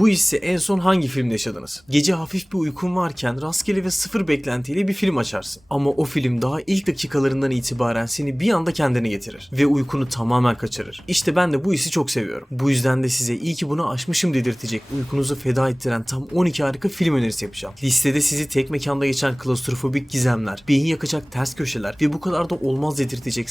Bu hissi en son hangi filmde yaşadınız? Gece hafif bir uykun varken rastgele ve sıfır beklentiyle bir film açarsın. Ama o film daha ilk dakikalarından itibaren seni bir anda kendine getirir ve uykunu tamamen kaçırır. İşte ben de bu hissi çok seviyorum. Bu yüzden de size iyi ki bunu aşmışım dedirtecek uykunuzu feda ettiren tam 12 harika film önerisi yapacağım. Listede sizi tek mekanda geçen klostrofobik gizemler, beyin yakacak ters köşeler ve bu kadar da olmaz dedirtecek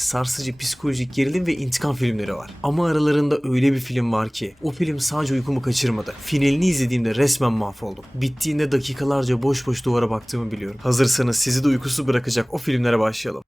sarsıcı psikolojik gerilim ve intikam filmleri var. Ama aralarında öyle bir film var ki o film sadece uykumu kaçırmadı. Finalini izlediğimde resmen mahvoldum. Bittiğinde dakikalarca boş boş duvara baktığımı biliyorum. Hazırsanız sizi de uykusu bırakacak o filmlere başlayalım.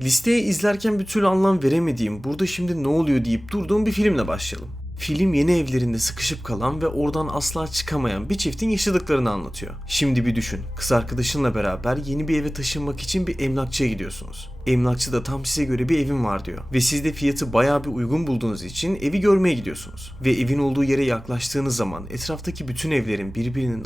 Listeye izlerken bir türlü anlam veremediğim, burada şimdi ne oluyor deyip durduğum bir filmle başlayalım. Film yeni evlerinde sıkışıp kalan ve oradan asla çıkamayan bir çiftin yaşadıklarını anlatıyor. Şimdi bir düşün. Kız arkadaşınla beraber yeni bir eve taşınmak için bir emlakçıya gidiyorsunuz. Emlakçı da tam size göre bir evim var diyor. Ve siz de fiyatı bayağı bir uygun bulduğunuz için evi görmeye gidiyorsunuz. Ve evin olduğu yere yaklaştığınız zaman etraftaki bütün evlerin birbirinin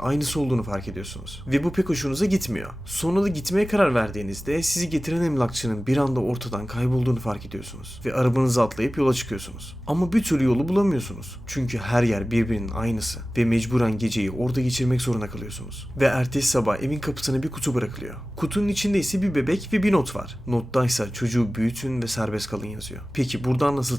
aynısı olduğunu fark ediyorsunuz. Ve bu pek hoşunuza gitmiyor. Sonra da gitmeye karar verdiğinizde sizi getiren emlakçının bir anda ortadan kaybolduğunu fark ediyorsunuz. Ve arabanızı atlayıp yola çıkıyorsunuz. Ama bir türlü yolu bulamıyorsunuz. Çünkü her yer birbirinin aynısı. Ve mecburen geceyi orada geçirmek zorunda kalıyorsunuz. Ve ertesi sabah evin kapısına bir kutu bırakılıyor. Kutunun içinde ise bir bebek ve bir not var. Nottaysa çocuğu büyütün ve serbest kalın yazıyor. Peki buradan nasıl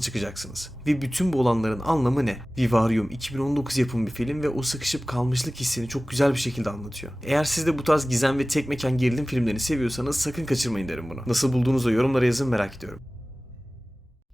çıkacaksınız? Ve bütün bu olanların anlamı ne? Vivarium 2019 yapımı bir film ve o sıkışıp kalmışlık hissini çok güzel bir şekilde anlatıyor. Eğer siz de bu tarz gizem ve tek mekan gerilim filmlerini seviyorsanız sakın kaçırmayın derim bunu. Nasıl bulduğunuzu yorumlara yazın merak ediyorum.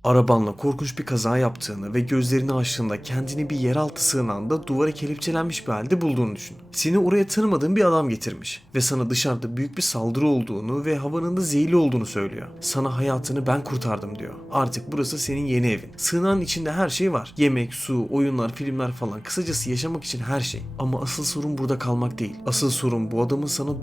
Arabanla korkunç bir kaza yaptığını ve gözlerini açtığında kendini bir yeraltı sığınağında duvara kelepçelenmiş bir halde bulduğunu düşün. Seni oraya tanımadığın bir adam getirmiş ve sana dışarıda büyük bir saldırı olduğunu ve havanın da zehirli olduğunu söylüyor. Sana hayatını ben kurtardım diyor. Artık burası senin yeni evin. Sığınağın içinde her şey var. Yemek, su, oyunlar, filmler falan. Kısacası yaşamak için her şey. Ama asıl sorun burada kalmak değil. Asıl sorun bu adamın sana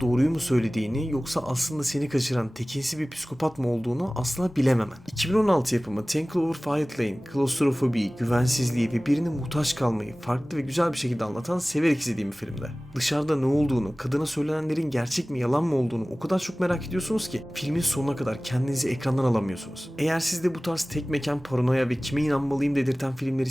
doğruyu mu söylediğini yoksa aslında seni kaçıran tekinsi bir psikopat mı olduğunu asla bilememen. 2016 yapımı Ten Cloverfield Lane, klostrofobiyi, güvensizliği ve birine muhtaç kalmayı farklı ve güzel bir şekilde anlatan severek izlediğim bir filmde. Dışarıda ne olduğunu, kadına söylenenlerin gerçek mi yalan mı olduğunu o kadar çok merak ediyorsunuz ki filmin sonuna kadar kendinizi ekrandan alamıyorsunuz. Eğer siz de bu tarz tek mekan paranoya ve kime inanmalıyım dedirten filmleri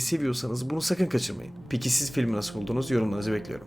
seviyorsanız bunu sakın kaçırmayın. Peki siz filmi nasıl buldunuz? Yorumlarınızı bekliyorum.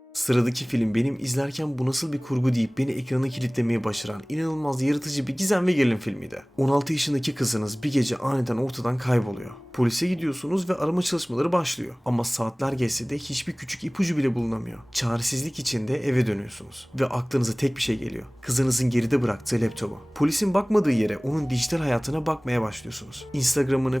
Sıradaki film benim izlerken bu nasıl bir kurgu deyip beni ekrana kilitlemeye başaran inanılmaz yaratıcı bir gizem ve gerilim filmiydi. 16 yaşındaki kızınız bir gece aniden ortadan kayboluyor. Polise gidiyorsunuz ve arama çalışmaları başlıyor. Ama saatler geçse de hiçbir küçük ipucu bile bulunamıyor. Çaresizlik içinde eve dönüyorsunuz. Ve aklınıza tek bir şey geliyor. Kızınızın geride bıraktığı laptopu. Polisin bakmadığı yere onun dijital hayatına bakmaya başlıyorsunuz. Instagram'ını,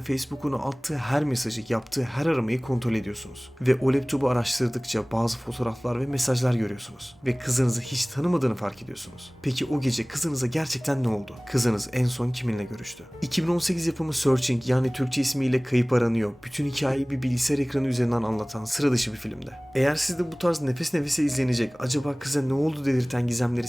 Facebook'unu attığı her mesajı, yaptığı her aramayı kontrol ediyorsunuz. Ve o laptopu araştırdıkça bazı fotoğraflar ve mesajlar görüyorsunuz. Ve kızınızı hiç tanımadığını fark ediyorsunuz. Peki o gece kızınıza gerçekten ne oldu? Kızınız en son kiminle görüştü? 2018 yapımı Searching yani Türkçe ismiyle Kayıp Aranıyor. Bütün hikayeyi bir bilgisayar ekranı üzerinden anlatan sıra dışı bir filmde. Eğer siz de bu tarz nefes nefese izlenecek acaba kıza ne oldu dedirten gizemleri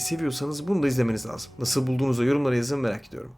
seviyorsanız bunu da izlemeniz lazım. Nasıl bulduğunuzu yorumlara yazın merak ediyorum.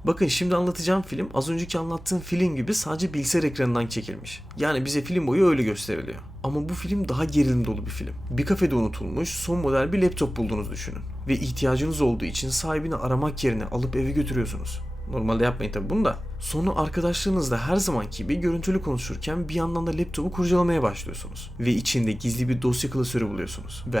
Bakın şimdi anlatacağım film az önceki anlattığım film gibi sadece bilgisayar ekranından çekilmiş. Yani bize film boyu öyle gösteriliyor. Ama bu film daha gerilim dolu bir film. Bir kafede unutulmuş son model bir laptop bulduğunuzu düşünün. Ve ihtiyacınız olduğu için sahibini aramak yerine alıp eve götürüyorsunuz. Normalde yapmayın tabi bunu da. Sonra arkadaşlarınızla her zamanki gibi görüntülü konuşurken bir yandan da laptopu kurcalamaya başlıyorsunuz. Ve içinde gizli bir dosya klasörü buluyorsunuz. Ve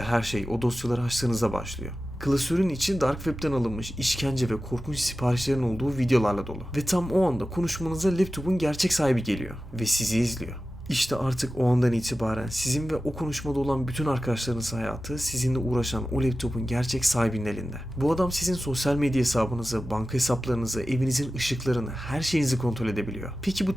her şey o dosyaları açtığınızda başlıyor. Klasörün içi Dark Web'den alınmış işkence ve korkunç siparişlerin olduğu videolarla dolu. Ve tam o anda konuşmanıza laptopun gerçek sahibi geliyor ve sizi izliyor. İşte artık o andan itibaren sizin ve o konuşmada olan bütün arkadaşlarınız hayatı sizinle uğraşan o laptopun gerçek sahibinin elinde. Bu adam sizin sosyal medya hesabınızı, banka hesaplarınızı, evinizin ışıklarını, her şeyinizi kontrol edebiliyor. Peki bu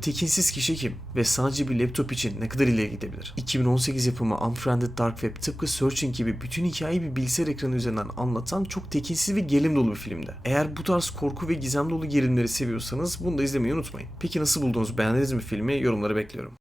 tekinsiz kişi kim? Ve sadece bir laptop için ne kadar ileri gidebilir? 2018 yapımı Unfriended Dark Web tıpkı Searching gibi bütün hikayeyi bir bilgisayar ekranı üzerinden anlatan çok tekinsiz ve gerilim dolu bir filmde. Eğer bu tarz korku ve gizem dolu gerilimleri seviyorsanız bunu da izlemeyi unutmayın. Peki nasıl buldunuz? Beğendiniz mi filmi? Yorumları bekliyorum.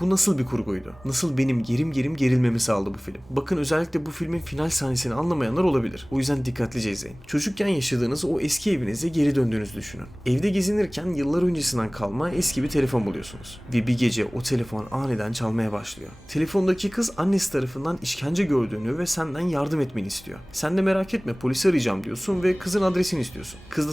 Bu nasıl bir kurguydu? Nasıl benim gerim gerim gerilmemi sağladı bu film? Bakın özellikle bu filmin final sahnesini anlamayanlar olabilir. O yüzden dikkatlice izleyin. Çocukken yaşadığınız o eski evinize geri döndüğünüzü düşünün. Evde gezinirken yıllar öncesinden kalma eski bir telefon buluyorsunuz. Ve bir gece o telefon aniden çalmaya başlıyor. Telefondaki kız annesi tarafından işkence gördüğünü ve senden yardım etmeni istiyor. Sen de merak etme polisi arayacağım diyorsun ve kızın adresini istiyorsun. Kız da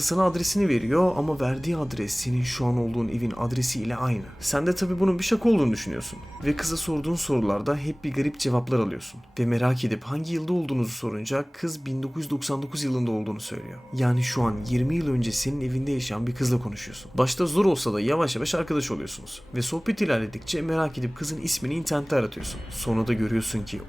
sana adresini veriyor ama verdiği adres senin şu an olduğun evin adresiyle aynı. Sen de tabii bunun bir şaka olduğunu düşünüyorsun. Ve kıza sorduğun sorularda hep bir garip cevaplar alıyorsun. Ve merak edip hangi yılda olduğunuzu sorunca kız 1999 yılında olduğunu söylüyor. Yani şu an 20 yıl önce senin evinde yaşayan bir kızla konuşuyorsun. Başta zor olsa da yavaş yavaş arkadaş oluyorsunuz. Ve sohbet ilerledikçe merak edip kızın ismini internette aratıyorsun. Sonra da görüyorsun ki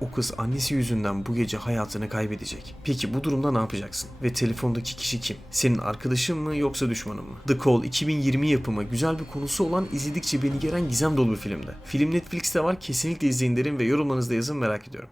o kız annesi yüzünden bu gece hayatını kaybedecek. Peki bu durumda ne yapacaksın? Ve telefondaki kişi kim? Senin arkadaşın mı yoksa düşmanın mı? The Call 2020 yapımı güzel bir konusu olan izledikçe beni geren gizem dolu bir filmdi. Film Netflix'te var kesinlikle izleyin derim ve yorumlarınızda yazın merak ediyorum.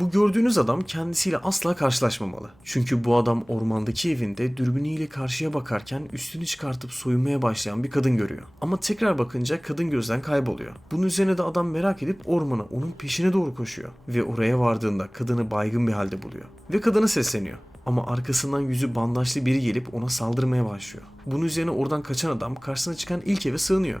Bu gördüğünüz adam kendisiyle asla karşılaşmamalı. Çünkü bu adam ormandaki evinde dürbünüyle karşıya bakarken üstünü çıkartıp soyunmaya başlayan bir kadın görüyor. Ama tekrar bakınca kadın gözden kayboluyor. Bunun üzerine de adam merak edip ormana onun peşine doğru koşuyor. Ve oraya vardığında kadını baygın bir halde buluyor. Ve kadına sesleniyor. Ama arkasından yüzü bandajlı biri gelip ona saldırmaya başlıyor. Bunun üzerine oradan kaçan adam karşısına çıkan ilk eve sığınıyor.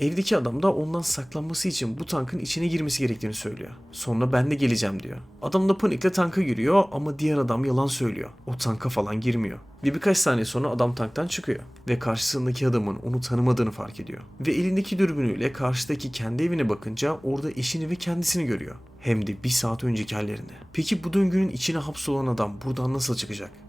Evdeki adam da ondan saklanması için bu tankın içine girmesi gerektiğini söylüyor. Sonra ben de geleceğim diyor. Adam da panikle tanka giriyor ama diğer adam yalan söylüyor. O tanka falan girmiyor. Ve birkaç saniye sonra adam tanktan çıkıyor. Ve karşısındaki adamın onu tanımadığını fark ediyor. Ve elindeki dürbünüyle karşıdaki kendi evine bakınca orada eşini ve kendisini görüyor. Hem de bir saat önceki hallerini. Peki bu döngünün içine hapsolan adam buradan nasıl çıkacak?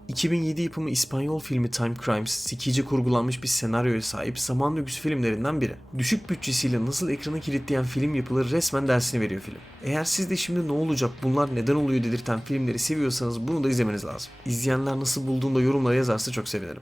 2007 yapımı İspanyol filmi Time Crimes, sikici kurgulanmış bir senaryoya sahip zaman döngüsü filmlerinden biri. Düşük bütçesiyle nasıl ekrana kilitleyen film yapılır resmen dersini veriyor film. Eğer siz de şimdi ne olacak bunlar neden oluyor dedirten filmleri seviyorsanız bunu da izlemeniz lazım. İzleyenler nasıl bulduğunda yorumlara yazarsa çok sevinirim.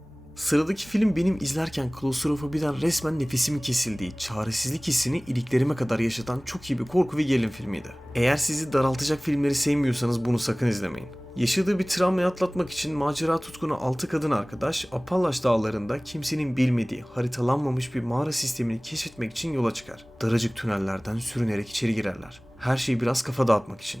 Sıradaki film benim izlerken klostrofobiden resmen nefesimin kesildiği, çaresizlik hissini iliklerime kadar yaşatan çok iyi bir korku ve gerilim filmiydi. Eğer sizi daraltacak filmleri sevmiyorsanız bunu sakın izlemeyin. Yaşadığı bir travmayı atlatmak için macera tutkunu 6 kadın arkadaş Appalaş dağlarında kimsenin bilmediği, haritalanmamış bir mağara sistemini keşfetmek için yola çıkar. Daracık tünellerden sürünerek içeri girerler. Her şeyi biraz kafa dağıtmak için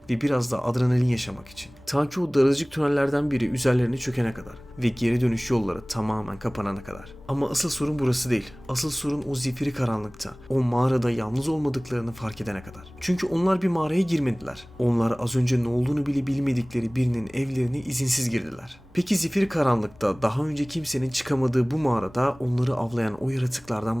ve biraz da adrenalin yaşamak için. Ta ki o daracık tünellerden biri üzerlerine çökene kadar ve geri dönüş yolları tamamen kapanana kadar. Ama asıl sorun burası değil. Asıl sorun o zifiri karanlıkta, o mağarada yalnız olmadıklarını fark edene kadar. Çünkü onlar bir mağaraya girmediler. Onlar az önce ne olduğunu bile bilmedikleri birinin evlerine izinsiz girdiler. Peki zifiri karanlıkta daha önce kimsenin çıkamadığı bu mağarada onları avlayan o yaratıklardan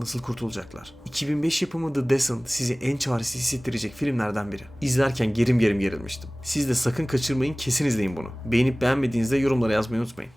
nasıl kurtulacaklar? 2005 yapımı The Descent sizi en çaresiz hissettirecek filmlerden biri. İzlerken gerim gerim gerilmiştim. Siz de sakın kaçırmayın kesin izleyin bunu. Beğenip beğenmediğinizde yorumlara yazmayı unutmayın.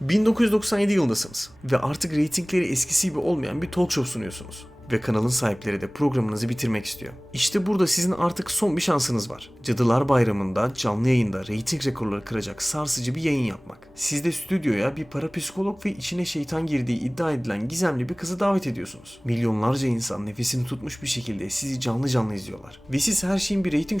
1997 yılındasınız ve artık reytingleri eskisi gibi olmayan bir talk show sunuyorsunuz ve kanalın sahipleri de programınızı bitirmek istiyor. İşte burada sizin artık son bir şansınız var. Cadılar Bayramı'nda canlı yayında reyting rekorları kıracak sarsıcı bir yayın yapmak. Siz de stüdyoya bir parapsikolog ve içine şeytan girdiği iddia edilen gizemli bir kızı davet ediyorsunuz. Milyonlarca insan nefesini tutmuş bir şekilde sizi canlı canlı izliyorlar. Ve siz her şeyin bir reyting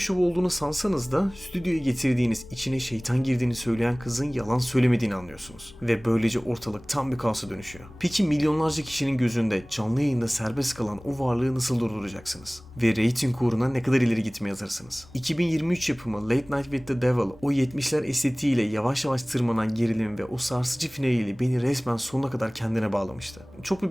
şovu olduğunu sansanız da stüdyoya getirdiğiniz içine şeytan girdiğini söyleyen kızın yalan söylemediğini anlıyorsunuz. Ve böylece ortalık tam bir kaosa dönüşüyor. Peki milyonlarca kişinin gözünde canlı yayında serbest kalan o varlığı nasıl durduracaksınız? Ve reyting uğruna ne kadar ileri gitmeye hazırsınız? 2023 yapımı Late Night with the Devil o 70'ler estetiğiyle yavaş yavaş tırmanan gerilim ve o sarsıcı finaliyle beni resmen sonuna kadar kendine bağlamıştı. Çok bir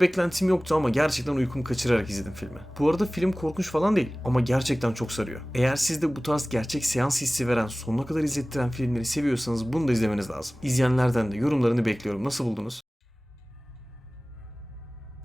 beklentim yoktu ama gerçekten uykumu kaçırarak izledim filmi. Bu arada film korkunç falan değil ama gerçekten çok sarıyor. Eğer siz de bu tarz gerçek seans hissi veren sonuna kadar izlettiren filmleri seviyorsanız bunu da izlemeniz lazım. İzleyenlerden de yorumlarını bekliyorum. Nasıl buldunuz?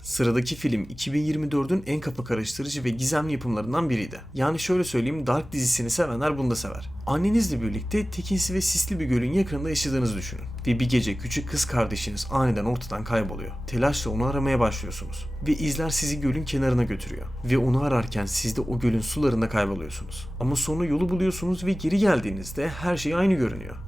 Sıradaki film 2024'ün en kafa karıştırıcı ve gizemli yapımlarından biriydi. Yani şöyle söyleyeyim Dark dizisini sevenler bunu da sever. Annenizle birlikte tekinsi ve sisli bir gölün yakınında yaşadığınızı düşünün. Ve bir gece küçük kız kardeşiniz aniden ortadan kayboluyor. Telaşla onu aramaya başlıyorsunuz. Ve izler sizi gölün kenarına götürüyor. Ve onu ararken siz de o gölün sularında kayboluyorsunuz. Ama sonra yolu buluyorsunuz ve geri geldiğinizde her şey aynı görünüyor.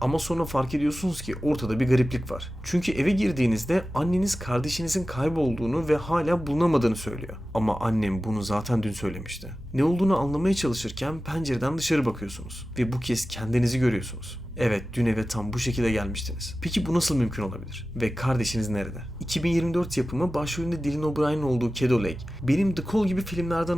Ama sonra fark ediyorsunuz ki ortada bir gariplik var. Çünkü eve girdiğinizde anneniz kardeşinizin kaybolduğunu ve hala bulunamadığını söylüyor. Ama annem bunu zaten dün söylemişti. Ne olduğunu anlamaya çalışırken pencereden dışarı bakıyorsunuz ve bu kez kendinizi görüyorsunuz. Evet dün eve tam bu şekilde gelmiştiniz. Peki bu nasıl mümkün olabilir? Ve kardeşiniz nerede? 2024 yapımı başrolünde Dylan O'Brien'in olduğu Kedo Lake, benim The Call gibi filmlerden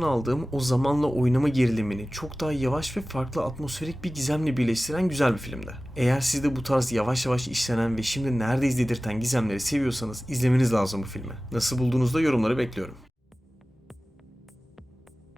aldığım o zamanla oynama gerilimini çok daha yavaş ve farklı atmosferik bir gizemle birleştiren güzel bir filmdi. Eğer siz de bu tarz yavaş yavaş işlenen ve şimdi neredeyiz dedirten gizemleri seviyorsanız izlemeniz lazım bu filmi. Nasıl bulduğunuzda yorumları bekliyorum.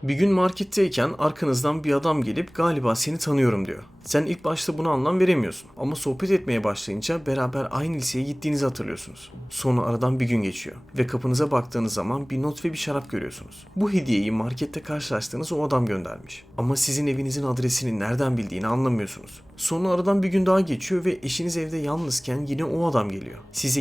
Bir gün marketteyken arkanızdan bir adam gelip galiba seni tanıyorum diyor. Sen ilk başta buna anlam veremiyorsun ama sohbet etmeye başlayınca beraber aynı liseye gittiğinizi hatırlıyorsunuz. Sonra aradan bir gün geçiyor ve kapınıza baktığınız zaman bir not ve bir şarap görüyorsunuz. Bu hediyeyi markette karşılaştığınız o adam göndermiş. Ama sizin evinizin adresini nereden bildiğini anlamıyorsunuz. Sonra aradan bir gün daha geçiyor ve eşiniz evde yalnızken yine o adam geliyor. Size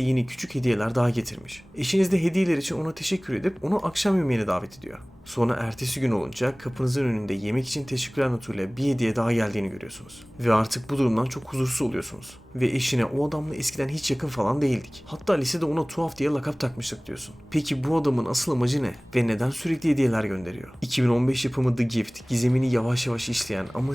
yeni küçük hediyeler daha getirmiş. Eşiniz de hediyeler için ona teşekkür edip onu akşam yemeğine davet ediyor. Sonra ertesi gün olunca kapınızın önünde yemek için teşekkürler notuyla bir hediye daha geldiğini görüyorsunuz. Ve artık bu durumdan çok huzursuz oluyorsunuz. Ve eşine o adamla eskiden hiç yakın falan değildik. Hatta lisede ona tuhaf diye lakap takmıştık diyorsun. Peki bu adamın asıl amacı ne? Ve neden sürekli hediyeler gönderiyor? 2015 yapımı The Gift, gizemini yavaş yavaş işleyen ama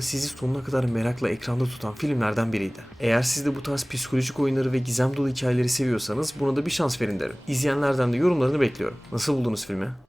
sizi sonuna kadar merakla ekranda tutan filmlerden biriydi. Eğer siz de bu tarz psikolojik oyunları ve gizem dolu hikayeleri seviyorsanız buna da bir şans verin derim. İzleyenlerden de yorumlarını bekliyorum. Nasıl buldunuz filmi?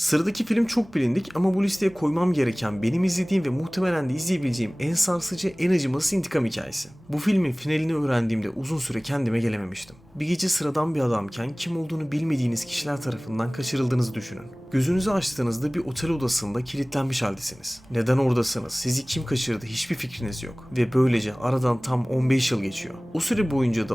Sıradaki film çok bilindik ama bu listeye koymam gereken benim izlediğim ve muhtemelen de izleyebileceğim en sarsıcı, en acımasız intikam hikayesi. Bu filmin finalini öğrendiğimde uzun süre kendime gelememiştim. Bir gece sıradan bir adamken kim olduğunu bilmediğiniz kişiler tarafından kaçırıldığınızı düşünün. Gözünüzü açtığınızda bir otel odasında kilitlenmiş haldesiniz. Neden oradasınız? Sizi kim kaçırdı? Hiçbir fikriniz yok. Ve böylece aradan tam 15 yıl geçiyor. O süre boyunca da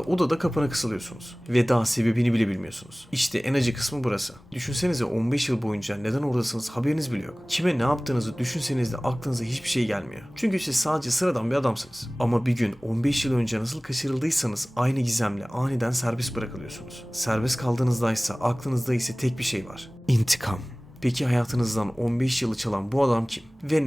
odada kapana kısılıyorsunuz. Ve daha sebebini bile bilmiyorsunuz. İşte en acı kısmı burası. Düşünsenize 15 yıl boyunca neden oradasınız haberiniz bile yok. Kime ne yaptığınızı düşünseniz de aklınıza hiçbir şey gelmiyor. Çünkü siz sadece sıradan bir adamsınız. Ama bir gün 15 yıl önce nasıl kaçırıldıysanız aynı gizemle aniden serbest bırakılıyorsunuz. Serbest kaldığınızda ise aklınızda ise tek bir şey var. İntikam. Peki hayatınızdan 15 yılı çalan bu adam kim? Ve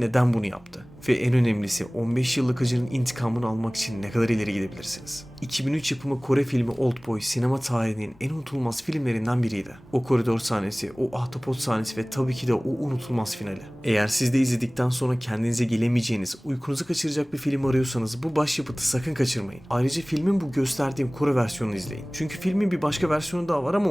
neden bunu yaptı? Ve en önemlisi 15 yıllık acının intikamını almak için ne kadar ileri gidebilirsiniz? 2003 yapımı Kore filmi Oldboy sinema tarihinin en unutulmaz filmlerinden biriydi. O koridor sahnesi, o ahtapot sahnesi ve tabii ki de o unutulmaz finali. Eğer siz de izledikten sonra kendinize gelemeyeceğiniz, uykunuzu kaçıracak bir film arıyorsanız bu başyapıtı sakın kaçırmayın. Ayrıca filmin bu gösterdiğim Kore versiyonunu izleyin. Çünkü filmin bir başka versiyonu daha var ama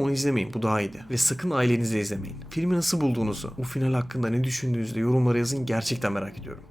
onu izlemeyin. Bu daha iyiydi. Ve sakın ailenizle izlemeyin. Filmi nasıl bulduğunuzu, bu final hakkında ne düşündüğünüzü de yorumlara yazın. Gerçekten merak ediyorum.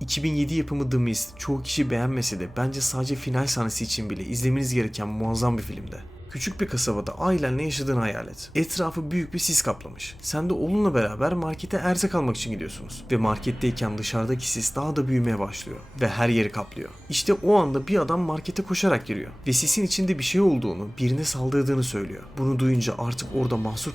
2007 yapımı The Mist çoğu kişi beğenmese de bence sadece final sahnesi için bile izlemeniz gereken muazzam bir filmdi. Küçük bir kasabada ailenle yaşadığını hayal et. Etrafı büyük bir sis kaplamış. Sen de oğlunla beraber markete erzak almak için gidiyorsunuz. Ve marketteyken dışarıdaki sis daha da büyümeye başlıyor. Ve her yeri kaplıyor. İşte o anda bir adam markete koşarak giriyor. Ve sisin içinde bir şey olduğunu, birine saldırdığını söylüyor. Bunu duyunca artık orada mahsur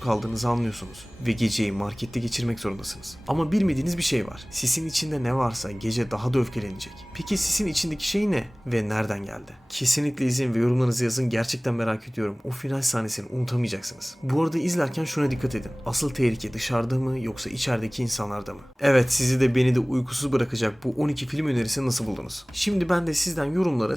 kaldığınızı anlıyorsunuz. Ve geceyi markette geçirmek zorundasınız. Ama bilmediğiniz bir şey var. Sisin içinde ne varsa gece daha da öfkelenecek. Peki sisin içindeki şey ne? Ve nereden geldi? Kesinlikle izleyin ve yorumlarınızı yazın. Gerçekten merak ediyorum. O final sahnesini unutamayacaksınız. Bu arada izlerken şuna dikkat edin. Asıl tehlike dışarıda mı yoksa içerideki insanlarda mı? Evet sizi de beni de uykusuz bırakacak bu 12 film önerisini nasıl buldunuz? Şimdi ben de sizden yorumlara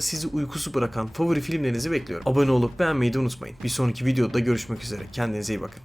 sizi uykusuz bırakan favori filmlerinizi bekliyorum. Abone olup beğenmeyi de unutmayın. Bir sonraki videoda görüşmek üzere. Kendinize iyi bakın.